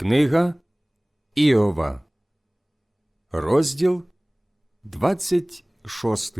Книга Іова, розділ 26.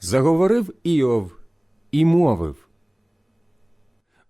Заговорив Іов і мовив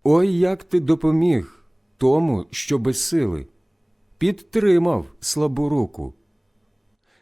Ой, як ти допоміг тому, що без сили, підтримав слабу руку.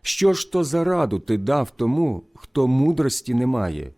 Що ж то за раду ти дав тому, хто мудрості не має,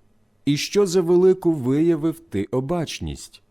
і що за велику виявив ти обачність?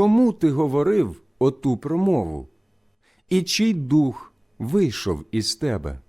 Кому ти говорив оту промову? І чий дух вийшов із тебе?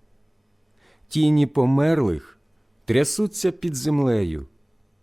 Тіні померлих трясуться під землею,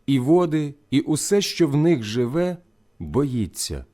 і води, і усе, що в них живе, боїться,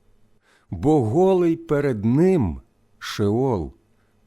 бо голий перед ним Шеол,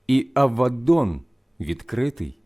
і Авадон відкритий.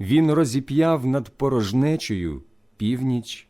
Він розіп'яв над порожнечею північ,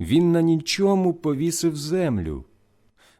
він на нічому повісив землю.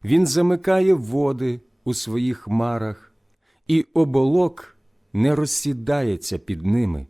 Він замикає води у своїх хмарах, і оболок не розсідається під ними.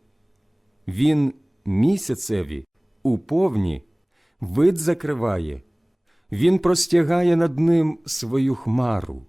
Він місяцеві у повні вид закриває, він простягає над ним свою хмару.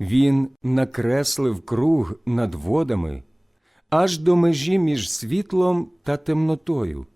Він накреслив круг над водами аж до межі між світлом та темнотою.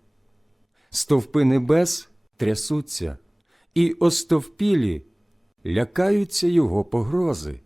Стовпи небес трясуться, і остовпілі лякаються його погрози.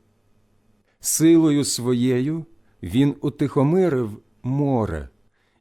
Силою своєю він утихомирив море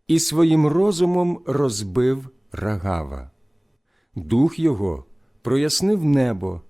і своїм розумом розбив рагава. Дух його прояснив небо,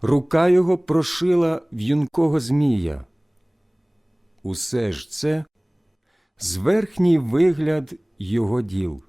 рука його прошила в'юнкого змія. Усе ж це зверхній вигляд його діл,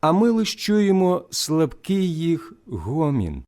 а ми лиш чуємо слабкий їх гомін.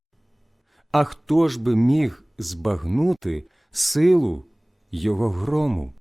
А хто ж би міг збагнути силу його грому?